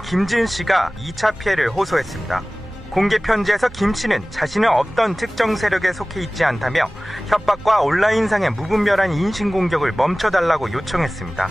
김지은 씨가 2차 피해를 호소했습니다. 공개 편지에서 김 씨는 자신은 어떤 특정 세력에 속해 있지 않다며 협박과 온라인상의 무분별한 인신공격을 멈춰달라고 요청했습니다.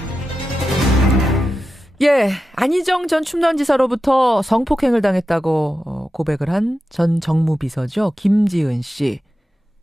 예, 안희정 전 충남지사로부터 성폭행을 당했다고 어, 고백을 한 전 정무비서죠. 김지은 씨.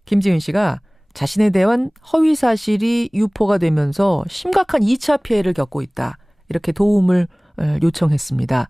김지은 씨가 자신에 대한 허위 사실이 유포가 되면서 심각한 2차 피해를 겪고 있다. 이렇게 도움을 요청했습니다.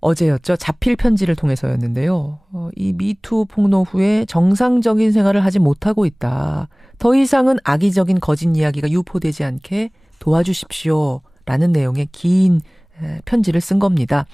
어제였죠. 자필 편지를 통해서였는데요. 어, 이 미투 폭로 후에 정상적인 생활을 하지 못하고 있다. 더 이상은 악의적인 거짓 이야기가 유포되지 않게 도와주십시오. 라는 내용의 긴 편지를 쓴 겁니다.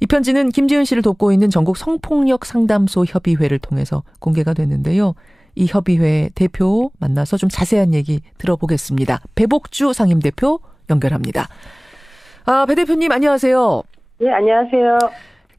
이 편지는 김지은 씨를 돕고 있는 전국 성폭력 상담소 협의회를 통해서 공개가 됐는데요. 이 협의회 대표 만나서 좀 자세한 얘기 들어보겠습니다. 배복주 상임대표 연결합니다. 아, 배 대표님 안녕하세요. 네, 안녕하세요.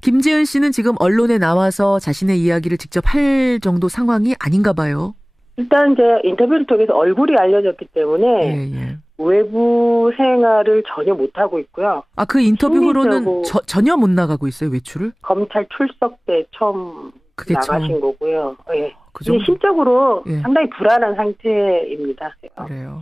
김지은 씨는 지금 언론에 나와서 자신의 이야기를 직접 할 정도 상황이 아닌가 봐요. 일단 이제 인터뷰를 통해서 얼굴이 알려졌기 때문에 예, 예. 외부 생활을 전혀 못 하고 있고요. 아 그 인터뷰 후로는 저, 전혀 못 나가고 있어요 외출을? 검찰 출석 때 처음 나가신 처음. 거고요. 예. 그 정도? 심적으로 예. 상당히 불안한 상태입니다. 그래요.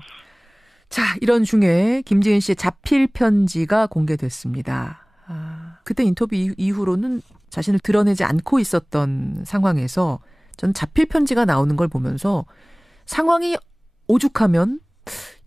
자 이런 중에 김지은 씨의 자필 편지가 공개됐습니다. 아, 그때 인터뷰 이후로는 자신을 드러내지 않고 있었던 상황에서 전 자필 편지가 나오는 걸 보면서 상황이 오죽하면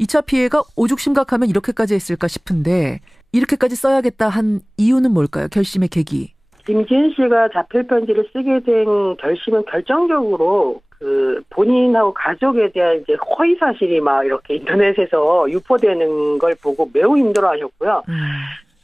2차 피해가 오죽 심각하면 이렇게까지 했을까 싶은데 이렇게까지 써야겠다 한 이유는 뭘까요? 결심의 계기. 김지은 씨가 자필 편지를 쓰게 된 결심은 결정적으로 그 본인하고 가족에 대한 이제 허위 사실이 막 이렇게 인터넷에서 유포되는 걸 보고 매우 힘들어하셨고요. 음.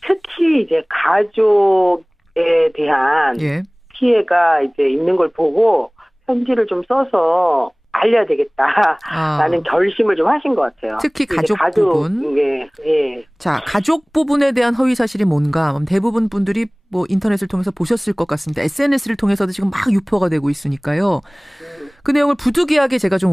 특히 이제 가족에 대한 예. 피해가 이제 있는 걸 보고 편지를 좀 써서 알려야 되겠다라는 아. 결심을 좀 하신 것 같아요. 특히 가족, 가족 부분. 예, 예. 자, 가족 부분에 대한 허위 사실이 뭔가 대부분 분들이 뭐 인터넷을 통해서 보셨을 것 같습니다. SNS를 통해서도 지금 막 유포가 되고 있으니까요. 음. 그 내용을 부득이하게 제가 좀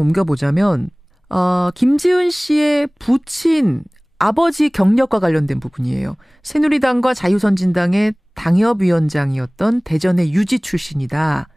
옮겨보자면 어, 김지은 씨의 부친 아버지 경력과 관련된 부분이에요. 새누리당과 자유선진당의 당협위원장이었던 대전의 유지 출신이다.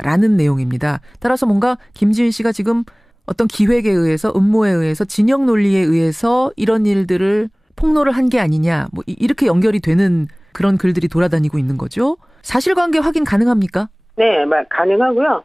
라는 내용입니다. 따라서 뭔가 김지은 씨가 지금 어떤 기획에 의해서 음모에 의해서 진영 논리에 의해서 이런 일들을 폭로를 한 게 아니냐 뭐 이렇게 연결이 되는 그런 글들이 돌아다니고 있는 거죠. 사실관계 확인 가능합니까? 네, 가능하고요.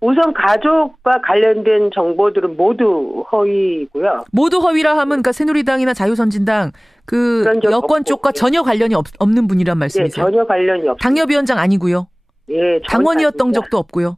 우선 가족과 관련된 정보들은 모두 허위고요. 모두 허위라 하면 그러니까 새누리당이나 자유선진당 그 여권 쪽과 전혀 관련이 없, 는 분이란 네, 말씀이세요? 네, 전혀 관련이 없습니다. 당협위원장 아니고요. 예, 당원이었던 아닙니다. 적도 없고요.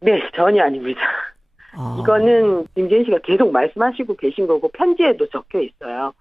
네, 전혀 아닙니다. 아. 이거는 김재인 씨가 계속 말씀하시고 계신 거고 편지에도 적혀 있어요.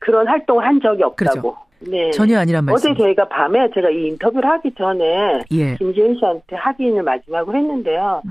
그런 활동을 한 적이 없다고. 그렇죠. 네. 전혀 아니란 말씀. 어제 저희가 밤에 제가 이 인터뷰를 하기 전에 예. 김지은 씨한테 확인을 마지막으로 했는데요. 음.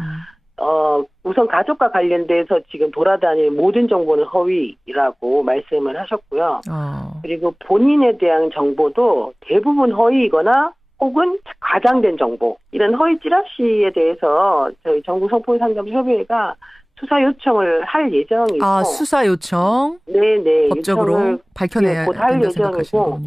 어, 우선 가족과 관련돼서 지금 돌아다니는 모든 정보는 허위라고 말씀을 하셨고요. 어. 그리고 본인에 대한 정보도 대부분 허위이거나 혹은 과장된 정보 이런 허위 찌라시에 대해서 저희 전국 성폭상담 협의회가 수사 요청을 할 예정이고 아 수사 요청 네네 법적으로 밝혀내야 네, 곧할 예정이고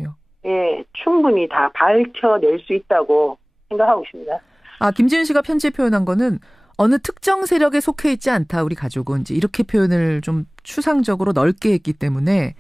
예 충분히 다 밝혀낼 수 있다고 생각하고 있습니다. 아 김지은 씨가 편지에 표현한 거는 어느 특정 세력에 속해 있지 않다 우리 가족은 이제 이렇게 표현을 좀 추상적으로 넓게 했기 때문에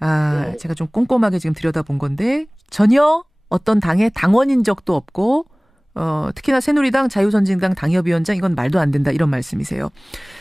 아 네. 제가 좀 꼼꼼하게 지금 들여다본 건데 전혀 어떤 당의 당원인 적도 없고 어, 특히나 새누리당, 자유선진당 당협위원장 이건 말도 안 된다 이런 말씀이세요.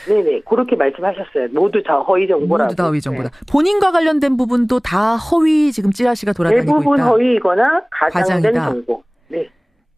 네네 그렇게 말씀하셨어요. 모두 다 허위 정보라. 모두 다 허위 정보다. 네. 본인과 관련된 부분도 다 허위 지금 찌라시가 돌아다니고 대부분 있다. 대부분 허위이거나 가장된 과장이다. 정보. 네.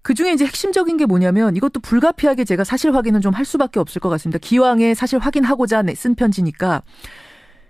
그 중에 이제 핵심적인 게 뭐냐면 이것도 불가피하게 제가 사실 확인은 좀 할 수밖에 없을 것 같습니다. 기왕에 사실 확인하고자 쓴 편지니까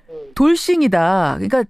음. 돌싱이다. 그러니까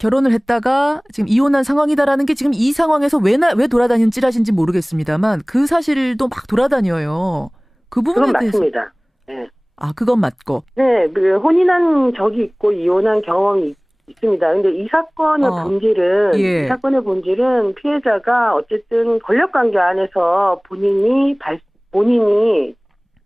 결혼을 했다가 지금 이혼한 상황이다라는 게 지금 이 상황에서 왜, 나, 왜 돌아다니는 찌라신지 모르겠습니다만 그 사실도 막 돌아다녀요. 그 부분에 대해서. 맞습니다. 네. 아, 그건 맞고. 네, 그 혼인한 적이 있고 이혼한 경험이 있습니다. 근데 이 사건의 어. 본질은 예. 이 사건의 본질은 피해자가 어쨌든 권력 관계 안에서 본인이 발, 본인이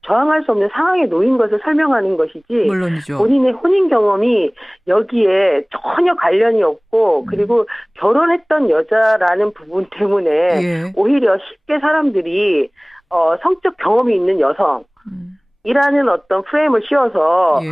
저항할 수 없는 상황에 놓인 것을 설명하는 것이지 물론이죠. 본인의 혼인 경험이 여기에 전혀 관련이 없고 음. 그리고 결혼했던 여자라는 부분 때문에 예. 오히려 쉽게 사람들이 어, 성적 경험이 있는 여성 음. 이라는 어떤 프레임을 씌워서 예.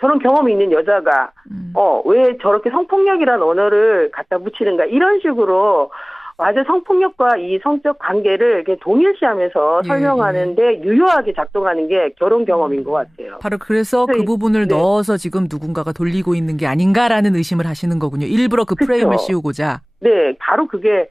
저런 경험이 있는 여자가 음. 어왜 저렇게 성폭력이라는 언어를 갖다 붙이는가 이런 식으로 아주 성폭력과 이 성적 관계를 이렇게 동일시하면서 예, 설명하는데 예. 유효하게 작동하는 게 결혼 경험인 것 같아요. 바로 그래서 그 부분을 네. 넣어서 지금 누군가가 돌리고 있는 게 아닌가라는 의심을 하시는 거군요. 일부러 그 그쵸. 프레임을 씌우고자. 네, 바로 그게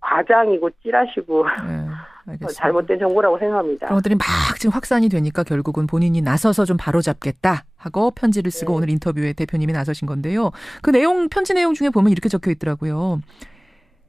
과장이고 찌라시고 네. 알겠습니다. 잘못된 정보라고 생각합니다. 그런 것들이 막 지금 확산이 되니까 결국은 본인이 나서서 좀 바로잡겠다 하고 편지를 쓰고 네. 오늘 인터뷰에 대표님이 나서신 건데요. 그 내용 편지 내용 중에 보면 이렇게 적혀 있더라고요.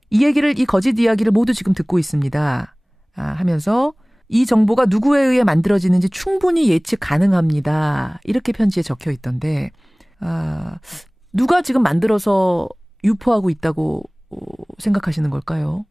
이 얘기를 이 거짓 이야기를 모두 지금 듣고 있습니다. 아, 하면서 이 정보가 누구에 의해 만들어지는지 충분히 예측 가능합니다. 이렇게 편지에 적혀 있던데 아, 누가 지금 만들어서 유포하고 있다고 생각하시는 걸까요?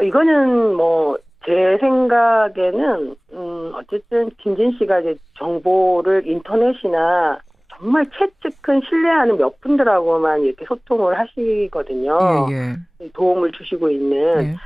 이거는 뭐 제 생각에는 음 어쨌든 김진 씨가 이제 정보를 인터넷이나 정말 최측근 신뢰하는 몇 분들하고만 이렇게 소통을 하시거든요. 예, 예. 도움을 주시고 있는. 예.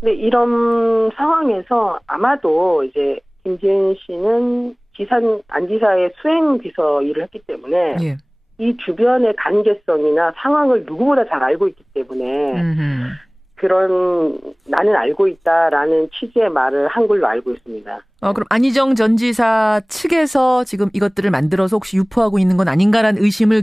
근데 이런 상황에서 아마도 이제 김진 씨는 지산 안지사의 수행 비서 일을 했기 때문에 예. 이 주변의 관계성이나 상황을 누구보다 잘 알고 있기 때문에 음흠. 그런 나는 알고 있다라는 취지의 말을 한 걸로 알고 있습니다. 어, 그럼 안희정 전 지사 측에서 지금 이것들을 만들어서 혹시 유포하고 있는 건 아닌가라는 의심을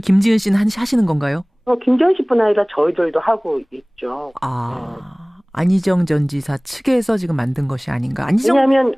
김지은 씨는 하시는 건가요? 어, 김지은 씨뿐 아니라 저희들도 하고 있죠. 아, 네. 안희정 전 지사 측에서 지금 만든 것이 아닌가? 안희정... 왜냐하면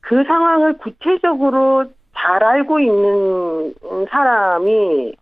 그 상황을 구체적으로 잘 알고 있는 사람이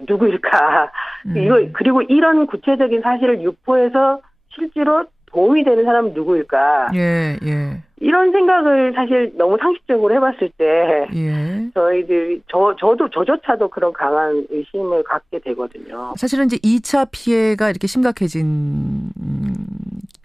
누구일까? 음. 이거 그리고 이런 구체적인 사실을 유포해서 실제로 도움이 되는 사람은 누구일까? 예, 예. 이런 생각을 사실 너무 상식적으로 해봤을 때, 예. 저희들, 저, 저도, 저조차도 그런 강한 의심을 갖게 되거든요. 사실은 이제 2차 피해가 이렇게 심각해진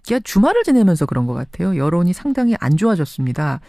게 주말을 지내면서 그런 것 같아요. 여론이 상당히 안 좋아졌습니다.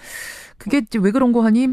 그게 이제 왜 그런 거 하니,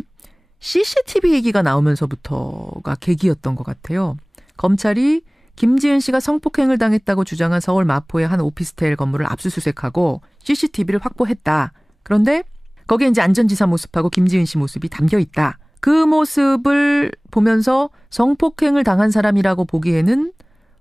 CCTV 얘기가 나오면서부터가 계기였던 것 같아요. 검찰이 김지은 씨가 성폭행을 당했다고 주장한 서울 마포의 한 오피스텔 건물을 압수수색하고 CCTV를 확보했다. 그런데 거기에 이제 안전지사 모습하고 김지은 씨 모습이 담겨 있다. 그 모습을 보면서 성폭행을 당한 사람이라고 보기에는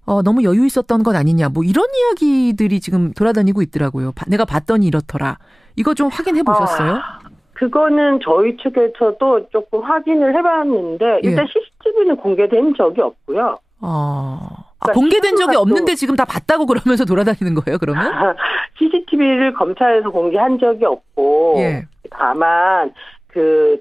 어, 너무 여유 있었던 것 아니냐. 뭐 이런 이야기들이 지금 돌아다니고 있더라고요. 내가 봤더니 이렇더라. 이거 좀 확인해 보셨어요? 아, 그거는 저희 측에서도 조금 확인을 해봤는데 일단 예. CCTV는 공개된 적이 없고요. 어. 아, 공개된 적이 없는데 지금 다 봤다고 그러면서 돌아다니는 거예요, 그러면? CCTV를 검찰에서 공개한 적이 없고, 예. 다만, 그,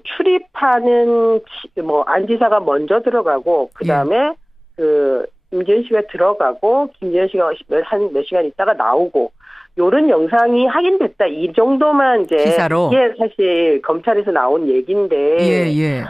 출입하는, 뭐, 안지사가 먼저 들어가고, 그 다음에, 예. 그, 김지현 씨가 들어가고, 김지현 씨가 한 몇 시간 있다가 나오고, 요런 영상이 확인됐다. 이 정도만 이제. 기사로. 이게 사실 검찰에서 나온 얘기인데. 예, 예.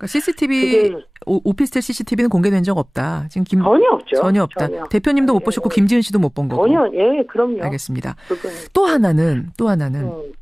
그러니까 CCTV 오, 피스텔 CCTV는 공개된 적 없다. 지금 김 전혀 없죠. 전혀 없다. 전혀. 대표님도 못 네. 보셨고 김지은 씨도 못 본 거고. 전혀 예, 그럼요. 알겠습니다. 그건. 또 하나는 또 하나는 음.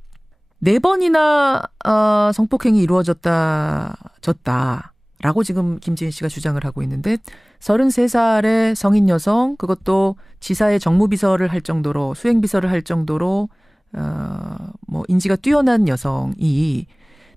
네 번이나 어, 성폭행이 이루어졌다 졌다 라고 지금 김지은 씨가 주장을 하고 있는데 33살의 성인 여성 그것도 지사의 정무비서를 할 정도로 수행비서를 할 정도로 어뭐 인지가 뛰어난 여성이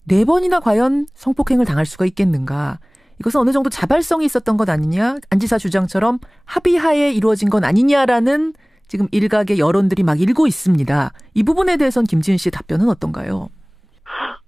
네 번이나 과연 성폭행을 당할 수가 있겠는가? 이것은 어느 정도 자발성이 있었던 것 아니냐? 안지사 주장처럼 합의하에 이루어진 건 아니냐라는 지금 일각의 여론들이 막 일고 있습니다. 이 부분에 대해서는 김지은 씨의 답변은 어떤가요?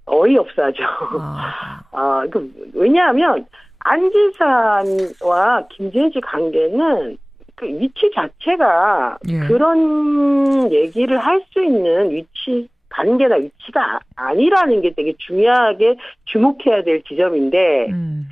어이없어하죠. 아, 아 그, 왜냐하면 안지사와 김지은 씨 관계는 그 위치 자체가 예. 그런 얘기를 할 수 있는 위치 관계나 위치가 아니라는 게 되게 중요하게 주목해야 될 지점인데 음.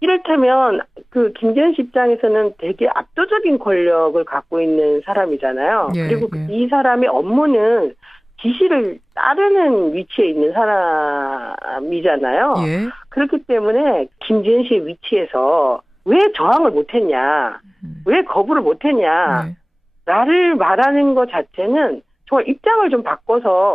이를테면 그 김재현 씨 입장에서는 되게 압도적인 권력을 갖고 있는 사람이잖아요. 예, 그리고 예. 이 사람의 업무는 지시를 따르는 위치에 있는 사람이잖아요. 예. 그렇기 때문에 김지은 씨의 위치에서 왜 저항을 못했냐, 음. 왜 거부를 못했냐, 네. 나를 말하는 것 자체는 정말 입장을 좀 바꿔서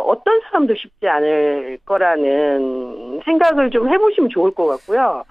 어떤 사람도 쉽지 않을 거라는 생각을 좀 해보시면 좋을 것 같고요.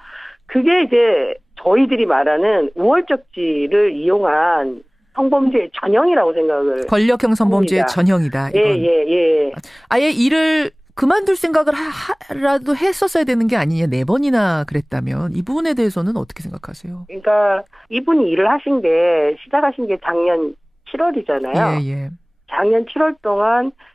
그게 이제 저희들이 말하는 우월적지를 이용한 성범죄 전형이라고 생각을 권력형 성범죄의 전형이다. 예예예. 예, 예. 아예 일을 그만둘 생각을 하라도 했었어야 되는 게 아니냐 네 번이나 그랬다면 이 부분에 대해서는 어떻게 생각하세요? 그러니까 이분이 일을 하신 게 시작하신 게 작년 7월이잖아요. 예, 예. 작년 7월 동안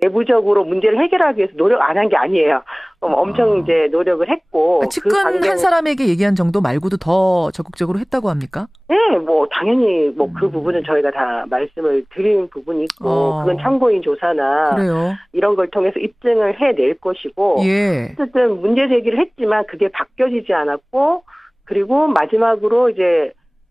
내부적으로 문제를 해결하기 위해서 노력 안 한 게 아니에요. 엄청 아. 이제 노력을 했고. 아, 측근 그한 사람에게 얘기한 정도 말고도 더 적극적으로 했다고 합니까? 네, 뭐 당연히 뭐그 음. 부분은 저희가 다 말씀을 드린 부분이 있고 어. 그건 참고인 조사나 그래요. 이런 걸 통해서 입증을 해낼 것이고 예. 어쨌든 문제 제기를 했지만 그게 바뀌어지지 않았고 그리고 마지막으로 이제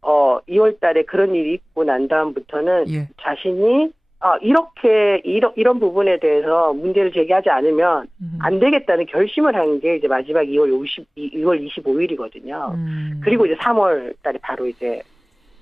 어 2월 달에 그런 일이 있고 난 다음부터는 예. 자신이 아, 이렇게, 이런, 이런 부분에 대해서 문제를 제기하지 않으면 음. 안 되겠다는 결심을 한 게 이제 마지막 2월 50, 2월 25일이거든요. 음. 그리고 이제 3월 달에 바로 이제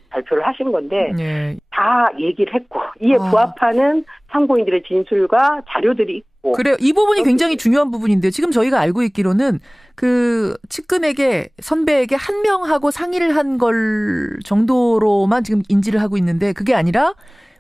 발표를 하신 건데, 네. 다 얘기를 했고, 이에 아. 부합하는 참고인들의 진술과 자료들이 있고. 그래요. 이 부분이 굉장히 중요한 부분인데, 지금 저희가 알고 있기로는 그 측근에게, 선배에게 한 명하고 상의를 한 걸 정도로만 지금 인지를 하고 있는데, 그게 아니라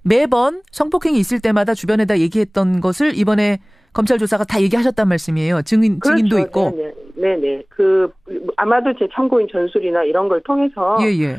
매번 성폭행이 있을 때마다 주변에다 얘기했던 것을 이번에 검찰 조사가 다 얘기하셨단 말씀이에요. 증인 그렇죠. 증인도 있고. 네네. 네네. 네. 그 아마도 제 참고인 전술이나 이런 걸 통해서 예 예.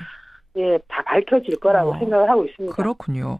예, 다 밝혀질 거라고 어, 생각을 하고 있습니다. 그렇군요.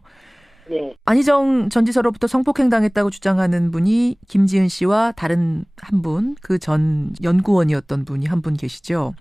네. 안희정 전 지사로부터 성폭행 당했다고 주장하는 분이 김지은 씨와 다른 한 분, 그 전 연구원이었던 분이 한 분 계시죠.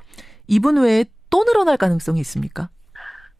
이분 외에 또 늘어날 가능성이 있습니까?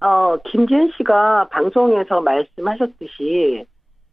어, 김지은 씨가 방송에서 말씀하셨듯이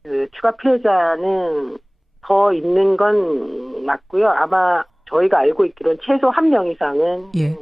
그 추가 피해자는 더 있는 건 맞고요. 아마 저희가 알고 있기로는 최소 한 명 이상은 예.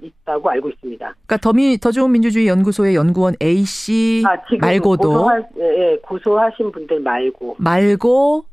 있다고 알고 있습니다. 그러니까 더미 더 좋은 민주주의 연구소의 연구원 A 씨 아, 말고도 고소하, 예, 예, 고소하신 분들 말고 말고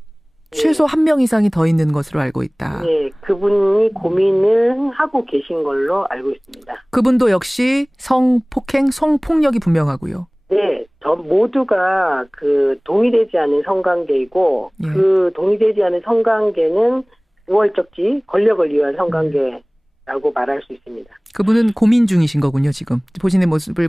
최소 한 명 이상이 더 있는 것으로 알고 있다. 네, 그분이 고민을 하고 계신 걸로 알고 있습니다. 그분도 역시 성폭행, 성폭력이 분명하고요. 네, 저 모두가 그 동의되지 않은 성관계이고 예. 그 동의되지 않은 성관계는 우월적지 권력을 위한 성관계. 라고 말할 수 있습니다. 그분은 고민 중이신 거군요, 지금. 본인의 모습을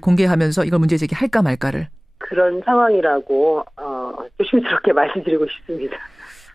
공개하면서 이걸 문제 제기할까 말까를. 그런 상황이라고, 어, 조심스럽게 말씀드리고 싶습니다.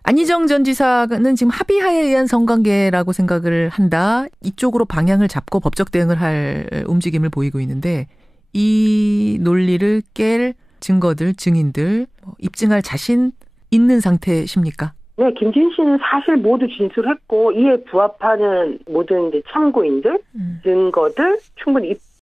안희정 전 지사는 지금 합의하에 의한 성관계라고 생각을 한다. 이쪽으로 방향을 잡고 법적 대응을 할 움직임을 보이고 있는데 이 논리를 깰 증거들, 증인들 뭐 입증할 자신 있는 상태십니까? 네, 김진 씨는 사실 모두 진술했고 이에 부합하는 모든 이제 참고인들, 음. 증거들 충분히